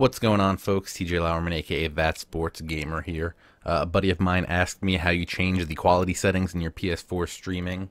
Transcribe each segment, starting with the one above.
What's going on, folks? TJ Lauerman, aka That Sports Gamer here. Uh, a buddy of mine asked me how you change the quality settings in your PS4 streaming,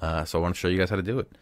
uh, so I want to show you guys how to do it.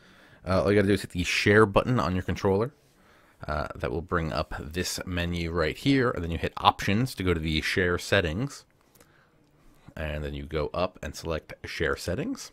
Uh, all you got to do is hit the share button on your controller. Uh, that will bring up this menu right here, and then you hit options to go to the share settings, and then you go up and select share settings.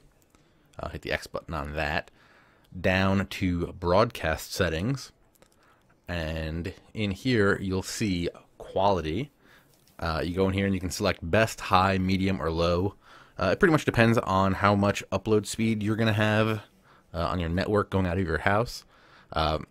Uh, hit the X button on that. Down to broadcast settings and in here you'll see quality. Uh, you go in here and you can select best, high, medium, or low. Uh, it pretty much depends on how much upload speed you're going to have uh, on your network going out of your house. Um,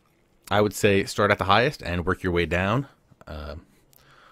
I would say start at the highest and work your way down. Um,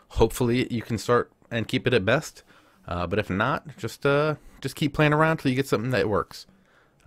hopefully you can start and keep it at best. Uh, but if not, just uh, just keep playing around till you get something that works.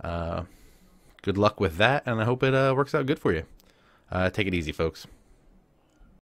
Uh, good luck with that, and I hope it works out good for you. Uh, take it easy, folks.